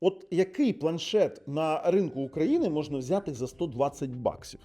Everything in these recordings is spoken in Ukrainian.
От який планшет на ринку України можна взяти за 120 баксів?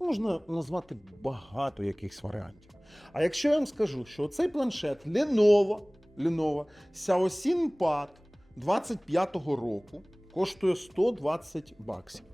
Можна назвати багато якихось варіантів. А якщо я вам скажу, що цей планшет Lenovo, Lenovo Xiaoxin Pad 25-го року коштує 120 баксів.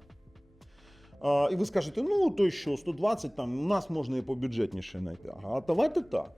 А, і ви скажете, ну то що, 120 там, у нас можна і побюджетніше знайти. Ага, давайте так.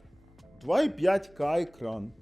2,5К екран,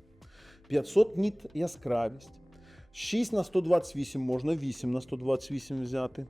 500 ніт яскравість, 6 на 128 можна, 8 на 128 взяти.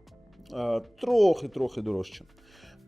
Трохи-трохи дорожче.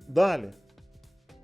Далі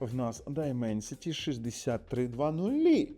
в нас Dimensity 6320.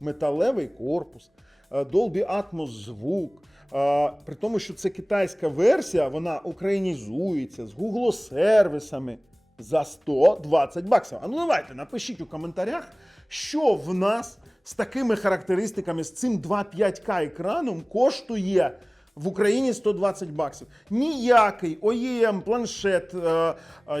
Металевий корпус, е, Dolby Atmos звук. Е, При тому, що це китайська версія, вона українізується з Google сервісами за 120 баксів. А ну давайте напишіть у коментарях, що в нас з такими характеристиками, з цим 2.5К екраном коштує в Україні 120 баксів. Ніякий OEM планшет е, е,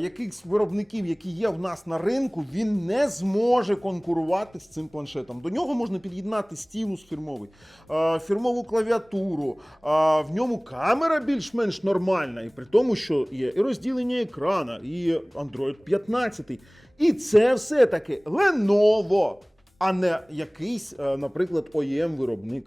якихось виробників, які є в нас на ринку, він не зможе конкурувати з цим планшетом. До нього можна під'єднати стілус фірмовий, е, фірмову клавіатуру. е, в ньому камера більш-менш нормальна, і при тому, що є і розділення екрана, і Android 15. І це все таки Lenovo, а не якийсь, е, наприклад, OEM-виробник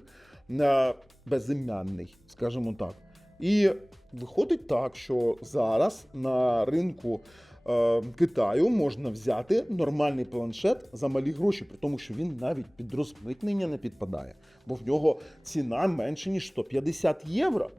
е, безім'янний, скажімо так. І виходить так, що зараз на ринку е, Китаю можна взяти нормальний планшет за малі гроші, при тому, що він навіть під розмитнення не підпадає, бо в нього ціна менше ніж 150 євро.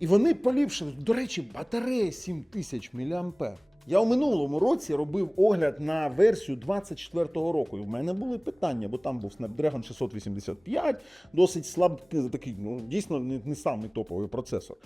І вони поліпшили. До речі, батарея 7000 мА. Я у минулому році робив огляд на версію 24-го року. І в мене були питання, бо там був Snapdragon 685, досить слабкий, такий, ну дійсно не, не самий топовий процесор.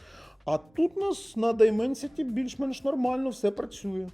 А тут у нас на Dimensity більш-менш нормально все працює.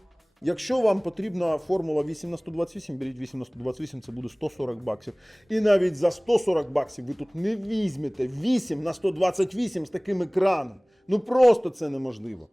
Якщо вам потрібна формула 8 на 128, беріть 8 на 128, це буде 140 баксів. І навіть за 140 баксів ви тут не візьмете 8 на 128 з таким екраном. Ну просто це неможливо.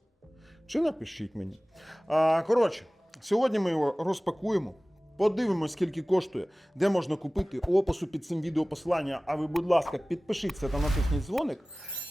Чи напишіть мені. А, коротше, сьогодні ми його розпакуємо. Подивимось, скільки коштує, де можна купити опису під цим відео посилання. А ви, будь ласка, підпишіться та натисніть дзвоник.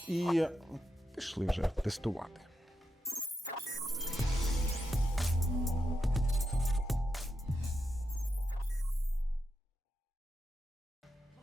І пішли вже тестувати.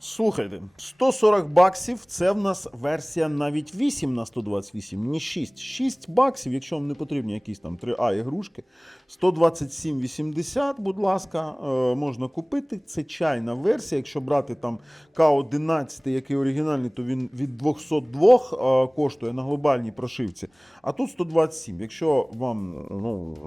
Слухайте, 140 баксів це в нас версія навіть 8 на 128, не 6. 6 баксів, якщо вам не потрібні якісь там 3А ігрушки. 127,80, будь ласка, е, можна купити. Це чайна версія. Якщо брати там К11, який оригінальний, то він від 202 е, коштує на глобальній прошивці. А тут 127. Якщо вам, ну.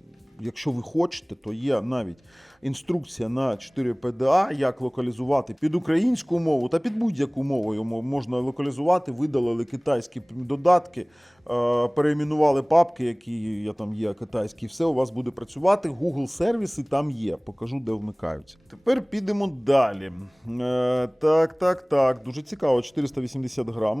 Якщо ви хочете, то є навіть інструкція на 4 PDA, як локалізувати під українську мову та під будь-яку мову можна локалізувати, видалили китайські додатки, е, перейменували папки, які я там є китайські, все у вас буде працювати. Google сервіси там є. Покажу, де вмикаються. Тепер підемо далі. Е, Так, так, так. Дуже цікаво. 480 грам,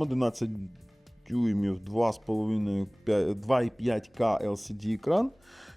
11 дюймів, 2,5 2,5К LCD екран.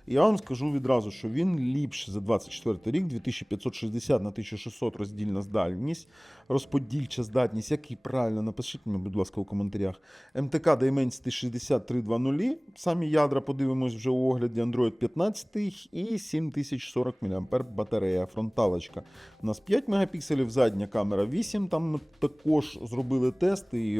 Я вам скажу відразу, що він ліпший за 24 рік, 2560 на 1600 роздільна здатність, розподільча здатність, який правильно напишіть мені, будь ласка, у коментарях. МТК Dimensity 6320. Самі ядра подивимось вже у огляді Android 15 і 7040 мАh батарея, фронталочка. У нас 5 мегапікселів, задня камера 8. Там ми також зробили тест, і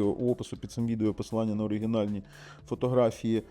у опису під цим відео посилання на оригінальні фотографії.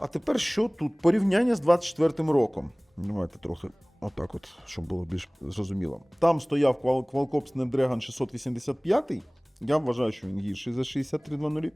А тепер що тут? Порівняння з 24-м роком. Давайте трохи отак, от, щоб було більш зрозуміло. Там стояв Qual- Qualcomm Snapdragon 685. Я вважаю, що він гірший за 6300.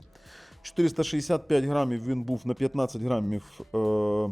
465 грамів він був на 15 грамів е-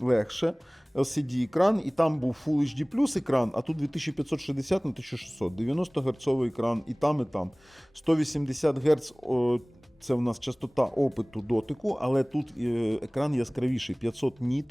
легше. LCD екран, і там був Full HD Plus екран, а тут 2560 на 1600, 90 Гц екран і там, і там. 180 Гц о, це в нас частота опиту дотику, але тут е, екран яскравіший 500 ніт.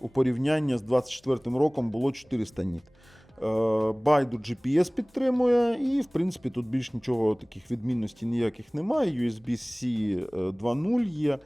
У порівнянні з 24 роком було 400 ніт. Е, Байду GPS підтримує, і в принципі тут більш нічого таких відмінностей ніяких немає. USB-C 2.0 є.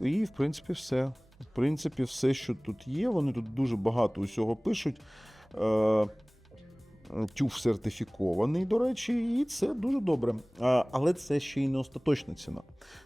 І, в принципі, все. В принципі, все, що тут є. Вони тут дуже багато усього пишуть. TÜV сертифікований, до речі, і це дуже добре. Але це ще й не остаточна ціна.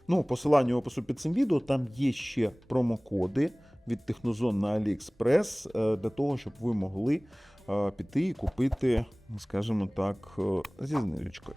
Ну, посилання в опису під цим відео, там є ще промокоди від Технозон на AliExpress е, для того, щоб ви могли е, піти і купити, скажімо так, е, зі знижечкою.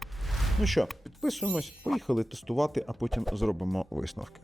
Ну що, підписуємось, поїхали тестувати, а потім зробимо висновки.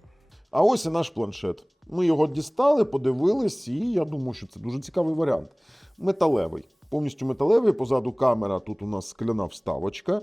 А ось і наш планшет. Ми його дістали, подивились, і я думаю, що це дуже цікавий варіант. Металевий. Повністю металевий, позаду камера, тут у нас скляна вставочка,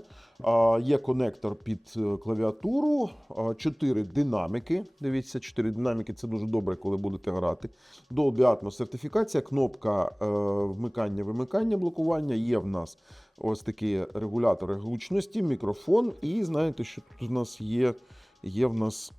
є конектор під е, клавіатуру, чотири динаміки. Дивіться, чотири динаміки це дуже добре, коли будете грати. Dolby Atmos сертифікація, кнопка е, вмикання-вимикання, блокування. Є в нас ось такі регулятори гучності, мікрофон. І знаєте, що тут у нас є, є в нас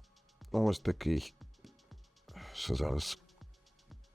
ось такий. Що зараз?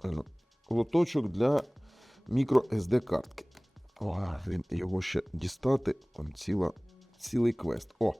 Ну, Лоточок для мікро SD картки. О, він його ще дістати. Там ціла, цілий квест. О!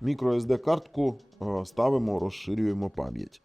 Мікро SD картку ставимо, розширюємо пам'ять.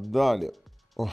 Далі. О,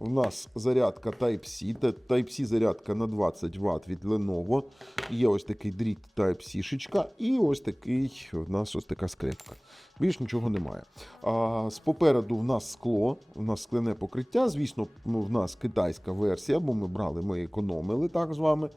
у нас зарядка Type-C. Type-C зарядка на 20 Вт від Lenovo. Є ось такий дріт Type-C і ось такий у нас ось така скрепка. Більш нічого немає. А, з попереду в нас скло, в нас скляне покриття. Звісно, ну, в нас китайська версія, бо ми брали, ми економили так з вами.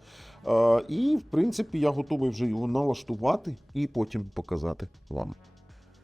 А, і, в принципі, я готовий вже його налаштувати і потім показати вам.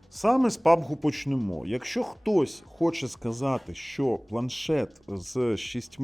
Саме з PUBG почнемо. Якщо хтось хоче сказати, що планшет з 6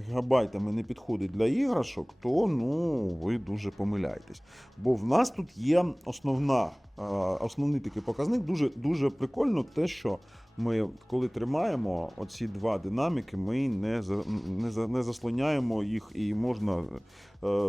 гігабайтами не підходить для іграшок, то ну ви дуже помиляєтесь. Бо в нас тут є основна, е, основний такий показник. Дуже дуже прикольно те, що ми, коли тримаємо оці два динаміки, ми не не, не заслоняємо їх і можна е,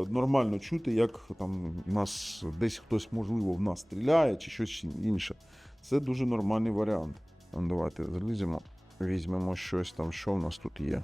нормально чути, як там нас десь хтось можливо в нас стріляє чи щось інше. Це дуже нормальний варіант. Давайте заліземо, візьмемо щось там, що в нас тут є.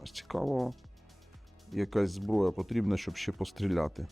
Нас цікавого. Якась зброя потрібна, щоб ще постріляти.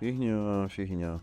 Фігня, фігня.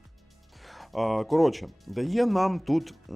Коротше, дає нам тут е,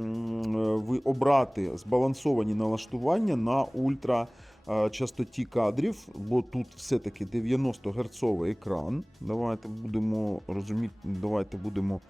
ви обрати збалансовані налаштування на ультра е, частоті кадрів, бо тут все-таки 90 герцовий екран. Давайте будемо розуміти, давайте будемо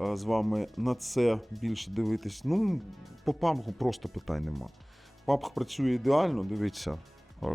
е, з вами на це більше дивитись. Ну, по PUBG просто питань нема. PUBG працює ідеально, дивіться. е,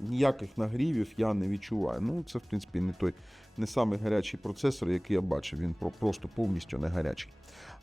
Ніяких нагрівів я не відчуваю. Ну, це, в принципі, не той не самий гарячий процесор, який я бачив. Він просто повністю не гарячий.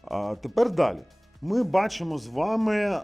А тепер далі. Ми бачимо з вами е,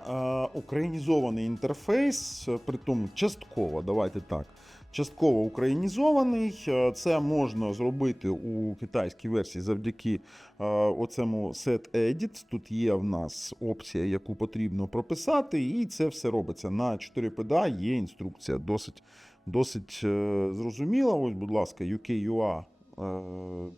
українізований інтерфейс, притом частково, давайте так. Частково українізований. Е, Це можна зробити у китайській версії завдяки е, оцему Set Edit. Тут є в нас опція, яку потрібно прописати, і це все робиться на 4 пда. Є інструкція досить, досить е, зрозуміла. Ось, будь ласка, UKUA е,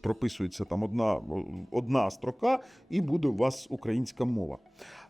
прописується там одна, одна строка, і буде у вас українська мова.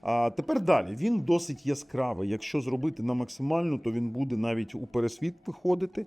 А тепер далі. Він досить яскравий. Якщо зробити на максимальну, то він буде навіть у пересвіт виходити.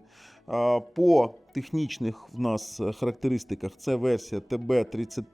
По технічних в нас характеристиках це версія TB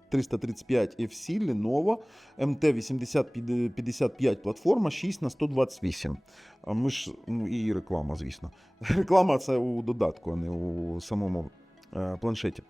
335 FC Lenovo MT8055 платформа 6 на 128. А ми ж ну і реклама, звісно. Реклама це у додатку, а не у самому е, планшеті.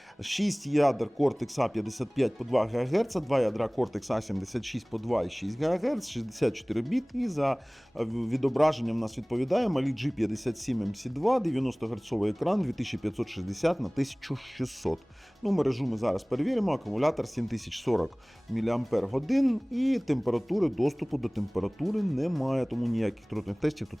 6 ядер Cortex A55 по 2 ГГц, 2 ядра Cortex A76 по 2,6 ГГц, 64 біт. І за е, відображенням нас відповідає малі G57 MC2, 90 Гц екран 2560 на 1600. Ну, мережу ми зараз перевіримо. Акумулятор 7040 мАч і температури доступу до температури немає, тому ніяких трудних тестів тут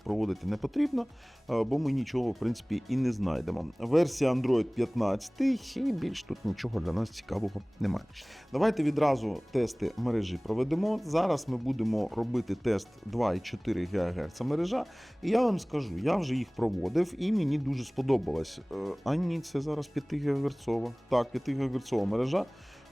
проводити не потрібно, е, бо ми нічого в принципі і не знайдемо. Версія Android 15 і більш тут нічого для нас цікавого немає. Давайте відразу тести мережі проведемо. Зараз ми будемо робити тест 2,4 ГГц мережа. І я вам скажу, я вже їх проводив і мені дуже сподобалось. Е, А ні, це зараз 5 ГГц. Так, 5 ГГц мережа.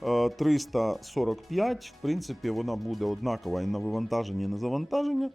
Е, 345, в принципі, вона буде однакова і на вивантаження, і на завантаження.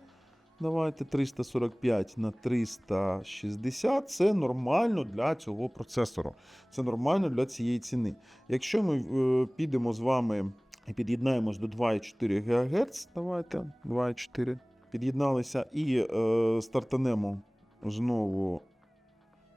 Давайте 345 на 360. Це нормально для цього процесору. Це нормально для цієї ціни. Якщо ми е, підемо з вами і під'єднаємось до 2,4 ГГц, давайте 2,4 під'єдналися і е, стартанемо знову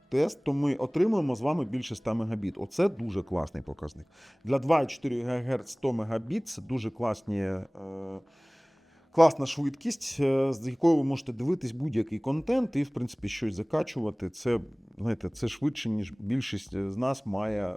тест, то ми отримуємо з вами більше 100 Мбіт. Оце дуже класний показник. Для 2,4 ГГц 100 Мбіт це дуже класні. Е, Класна швидкість, е, з якою ви можете дивитись будь-який контент і, в принципі, щось закачувати. Це, знаєте, це швидше, ніж більшість з нас має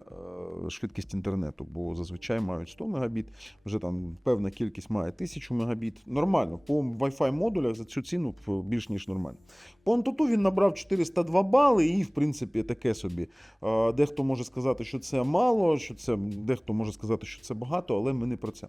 е, швидкість інтернету, бо зазвичай мають 100 Мбіт, вже там певна кількість має 1000 Мбіт. Нормально. По Wi-Fi модулях за цю ціну більш ніж нормально. По Antutu він набрав 402 бали, і, в принципі, таке собі. Е, Дехто може сказати, що це мало, що це дехто може сказати, що це багато, але ми не про це.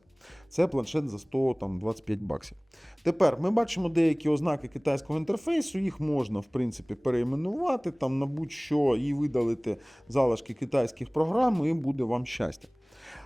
Це планшет за 125 баксів. Тепер ми бачимо деякі ознаки китайського інтерфейсу. Їх можна, в принципі, перейменувати там на будь-що і видалити залишки китайських програм, і буде вам щастя.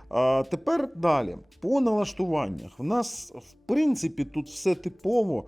А тепер далі. По налаштуваннях. В нас, в принципі, тут все типово.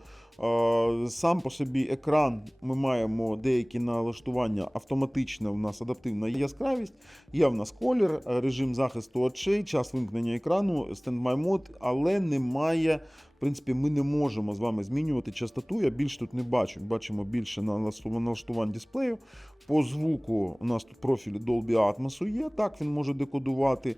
Сам по собі екран ми маємо деякі налаштування автоматичне, у нас адаптивна яскравість, є в нас колір, режим захисту очей, час вимкнення екрану, стендбай мод, але немає. В принципі, ми не можемо з вами змінювати частоту. Я більш тут не бачу. Бачимо більше налаштувань налаштувань дисплею. По звуку у нас тут профіль Dolby Atmos є. Так, він може декодувати.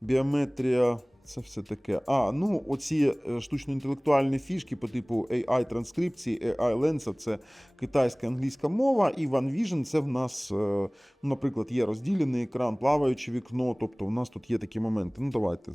Біометрія, це все таке. А, ну, оці е, штучно-інтелектуальні фішки по типу AI транскрипції, AI Lens, це китайська англійська мова, і OneVision це в нас, е, ну, наприклад, є розділений екран, плаваюче вікно. Тобто, у нас тут є такі моменти. Ну, давайте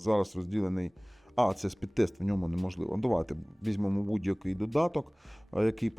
зараз розділений. А, це спідтест, в ньому неможливо. Ну, Давайте візьмемо будь-який додаток, який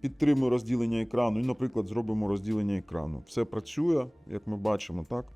підтримує розділення екрану, і, наприклад, зробимо розділення екрану. Все працює, як ми бачимо, так?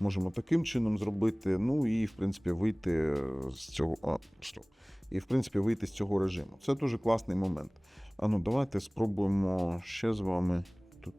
Можемо таким чином зробити. Ну і, в принципі, вийти з цього. А, стоп. І, в принципі, вийти з цього режиму. Це дуже класний момент. А ну, давайте спробуємо ще з вами тут.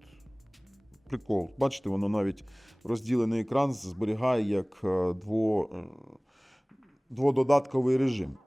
Прикол. Бачите, воно навіть розділений екран зберігає як е, дво, е, двододатковий режим.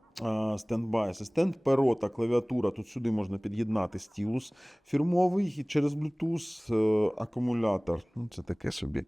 Стендбай асистент, перо та клавіатура. Тут сюди можна під'єднати стілус фірмовий через Bluetooth е, акумулятор. Ну, це таке собі.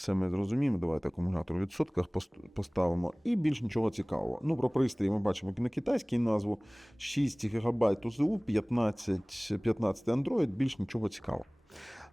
Це ми зрозуміємо. Давайте акумулятор у відсотках поставимо. І більш нічого цікавого. Ну, про пристрій ми бачимо на китайській назву 6 ГБ УЗУ, 15, 15 Android, більш нічого цікавого.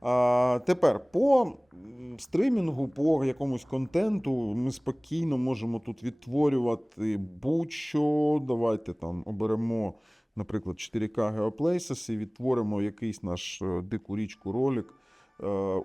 А, тепер по стримінгу, по якомусь контенту ми спокійно можемо тут відтворювати будь-що. Давайте там оберемо, наприклад, 4К Geoplaces і відтворимо якийсь наш е, дику річку ролик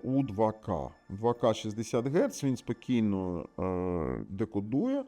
у 2К. 2К 60 Гц він спокійно е, декодує.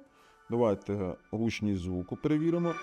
Давайте гучність звуку перевіримо.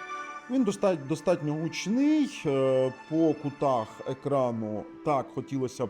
Він достатньо, гучний. е, По кутах екрану так хотілося б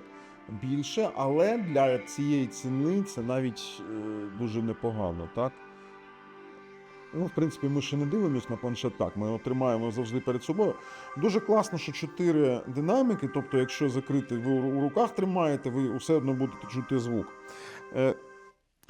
більше, але для цієї ціни це навіть е, дуже непогано, так? Ну, в принципі, ми ще не дивимось на планшет так. Ми його тримаємо завжди перед собою. Дуже класно, що чотири динаміки, тобто, якщо закрити, ви у руках тримаєте, ви все одно будете чути звук. Е,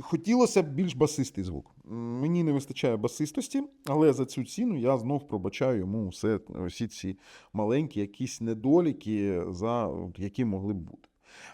Хотілося б більш басистий звук. Мені не вистачає басистості, але за цю ціну я знов пробачаю йому все, всі ці маленькі якісь недоліки, за, які могли б бути.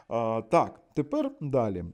А, так, тепер далі.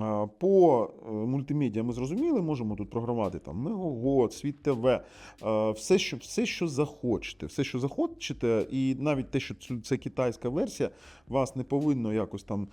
А, По е, мультимедіа ми зрозуміли, можемо тут програмувати там Мегого, Світ ТВ, е, все, що, все, що захочете, все, що захочете, і навіть те, що це китайська версія, вас не повинно якось там.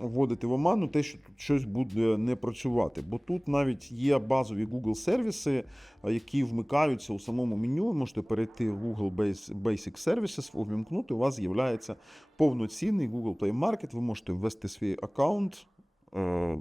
Е, вводити в оману те, що тут щось буде не працювати. Бо тут навіть є базові Google сервіси, які вмикаються у самому меню. Ви можете перейти в Google Basic Services, увімкнути, у вас з'являється повноцінний Google Play Market. Ви можете ввести свій аккаунт. е,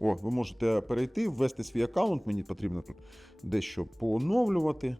О, ви можете перейти, ввести свій аккаунт. Мені потрібно тут дещо пооновлювати.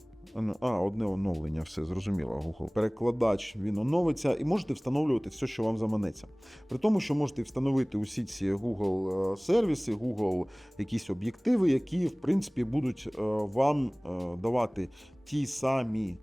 А, одне оновлення, все зрозуміло. Google. Перекладач він оновиться, і можете встановлювати все, що вам заманеться. При тому, що можете встановити усі ці Google е, сервіси, Google якісь об'єктиви, які, в принципі, будуть е, вам е, давати ті самі.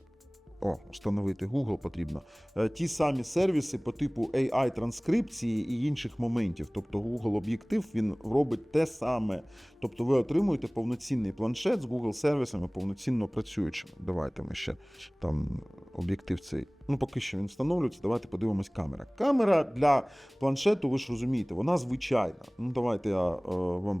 О, встановити Google потрібно. Е, Ті самі сервіси по типу AI транскрипції і інших моментів. Тобто Google об'єктив він робить те саме. Тобто ви отримуєте повноцінний планшет з Google сервісами, повноцінно працюючими. Давайте ми ще там об'єктив цей. Ну, поки що він встановлюється. Давайте подивимось камера. Камера для планшету, ви ж розумієте, вона звичайна. Ну, давайте я е, вам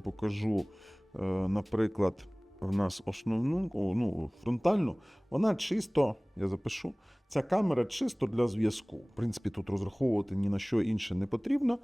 покажу, е, наприклад. В нас основну, ну, фронтальну, вона чисто, я запишу, ця камера чисто для зв'язку. В принципі, тут розраховувати ні на що інше не потрібно.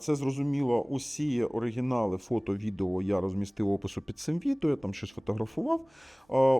Це зрозуміло, усі оригінали фото, відео я розмістив опису під цим відео, я там щось фотографував.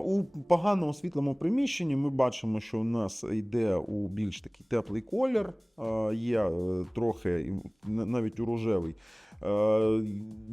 У погано освітлому приміщенні ми бачимо, що у нас йде у більш такий теплий колір, є е, трохи навіть у рожевий. Е,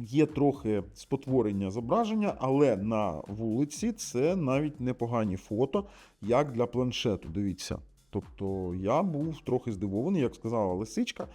Є трохи спотворення зображення, але на вулиці це навіть непогані фото, як для планшету. Дивіться. Тобто я був трохи здивований, як сказала лисичка,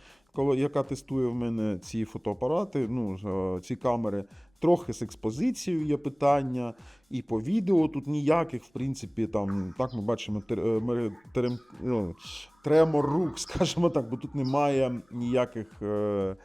яка тестує в мене ці фотоапарати, ну е, ці камери. Трохи з експозицією є питання, і по відео тут ніяких, в принципі, там так ми бачимо е, терем, ну, тремор рук, скажімо так, бо тут немає ніяких. Е, Е,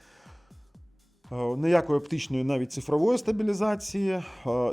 Ніякої оптичної навіть цифрової стабілізації. Е,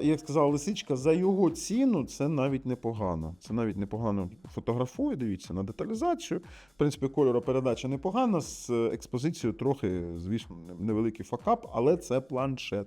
І як сказала Лисичка, за його ціну це навіть непогано. Це навіть непогано фотографує. Дивіться на деталізацію. В принципі, кольоропередача непогана. З експозицією трохи, звісно, невеликий факап, але це планшет.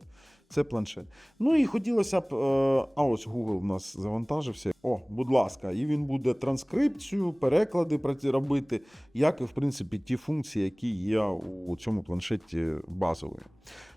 Це планшет. Ну і хотілося б. е, А ось Google в нас завантажився. О, будь ласка, і він буде транскрипцію, переклади робити, як і в принципі ті функції, які є у цьому планшеті базові.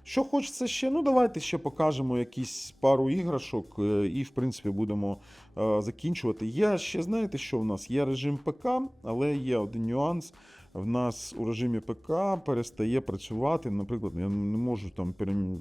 Що хочеться ще? Ну, давайте ще покажемо якісь пару іграшок, е, і, в принципі, будемо е, закінчувати. Є ще, знаєте, що в нас? Є режим ПК, але є один нюанс. В нас у режимі ПК перестає працювати. Наприклад, я не можу там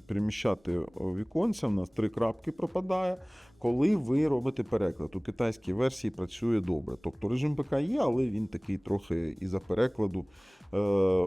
переміщати віконця, в нас три крапки пропадає. Коли ви робите переклад, у китайській версії працює добре. Тобто режим ПК є, але він такий трохи із-за перекладу е,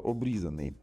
обрізаний.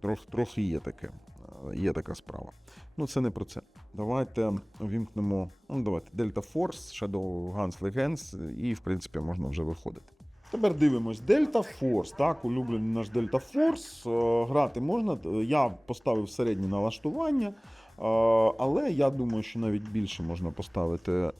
Трох, трохи є таке. е, Є така справа. Ну, це не про це. Давайте вімкнемо. Ну, давайте Delta Force, Shadow Guns Legends, і, в принципі, можна вже виходити. Тепер дивимось. Delta Force, так, улюблений наш Delta Force. Е, Грати можна. Я поставив середнє налаштування, е, але я думаю, що навіть більше можна поставити е,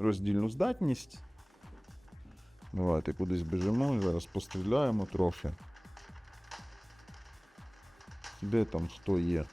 роздільну здатність. Давайте кудись біжимо, зараз постріляємо трохи. Де там хто є?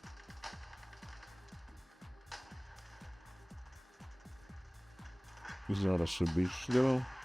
Зараз собі шлях.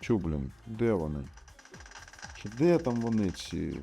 Чу, блін, де вони? Чи де там вони ці?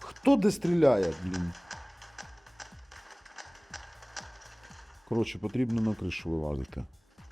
Хто де стріляє, блін? Коротше, потрібно на кришу вилазити.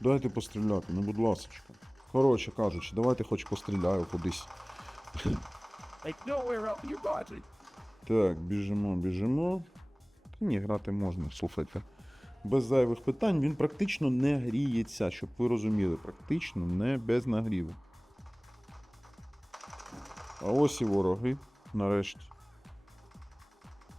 Дайте постріляти, ну будь ласка. Коротше кажучи, давайте хоч постріляю кудись. Так, біжимо, біжимо. Та ні, грати можна, слухайте. Без зайвих питань він практично не гріється, щоб ви розуміли. Практично не без нагріву. А ось і вороги, нарешті.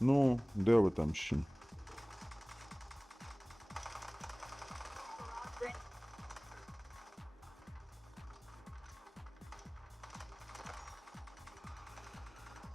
Ну, де ви там ще?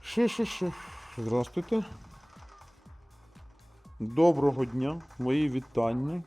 Що, що, що? Здравствуйте. Доброго дня, мої вітання.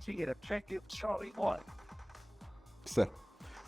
To get objective Charlie 1. Все,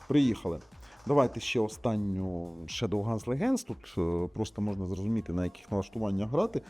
приїхали. Давайте ще останню Shadow Guns Legends. Тут е, просто можна зрозуміти, на яких налаштуваннях грати.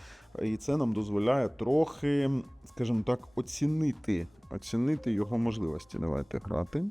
І це нам дозволяє трохи, скажімо так, оцінити, оцінити його можливості. Давайте грати.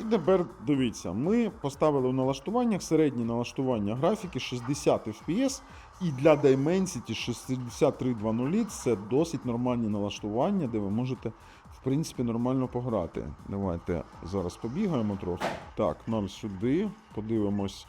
І тепер дивіться, ми поставили в налаштуваннях середнє налаштування графіки 60 FPS, і для Dimensity 6320 це досить нормальні налаштування, де ви можете, в принципі, нормально пограти. Давайте зараз побігаємо трохи. Так, нам сюди, подивимось.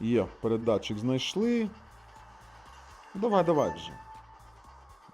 Є, передатчик знайшли. Давай, давай вже.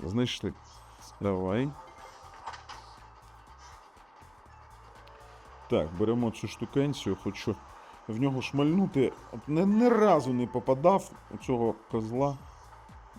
Знайшли. Давай. Так, беремо цю штукенцію, хочу в нього шмальнути. Не, не разу не попадав цього козла.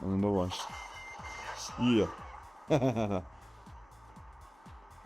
Ну давай. Є.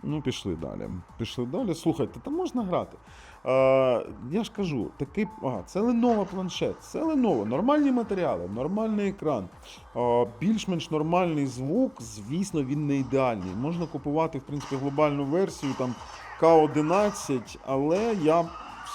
Ну, пішли далі. Пішли далі. Слухайте, там можна грати. Е, я ж кажу, такий. А, це Lenovo планшет. Це Lenovo. Нормальні матеріали, нормальний екран. Е, більш-менш нормальний звук. Звісно, він не ідеальний. Можна купувати, в принципі, глобальну версію там К11, але я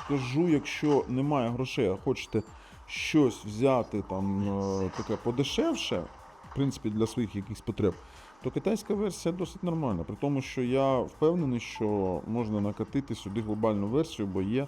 скажу, якщо немає грошей, а хочете щось взяти там е, таке подешевше, в принципі, для своїх якихось потреб, то китайська версія досить нормальна. При тому, що я впевнений, що можна накатити сюди глобальну версію, бо є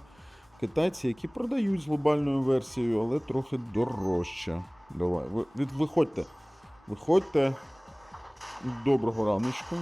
китайці, які продають з глобальною версією, але трохи дорожче. Давай, ви, виходьте. Виходьте. Доброго раночку.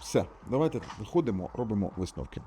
Все, давайте виходимо, робимо висновки.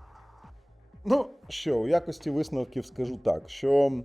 Ну що, у якості висновків скажу так, що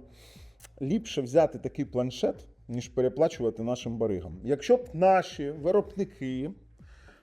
ліпше взяти такий планшет, ніж переплачувати нашим баригам. Якщо б наші виробники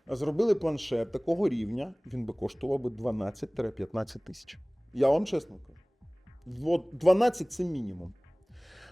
зробили планшет такого рівня, він би коштував би 12-15 тисяч. Я вам чесно кажу. 12 це мінімум.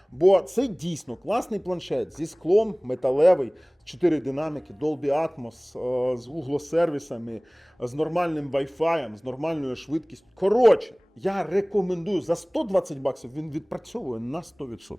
Бо це дійсно класний планшет зі склом, металевий, 4 динаміки, Dolby Atmos, е, з углосервісами, з нормальним Wi-Fi, з нормальною швидкістю. Коротше, я рекомендую за 120 баксів він відпрацьовує на 100%.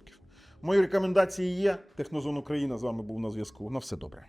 Мої рекомендації є. Технозон Україна з вами був на зв'язку. На все добре.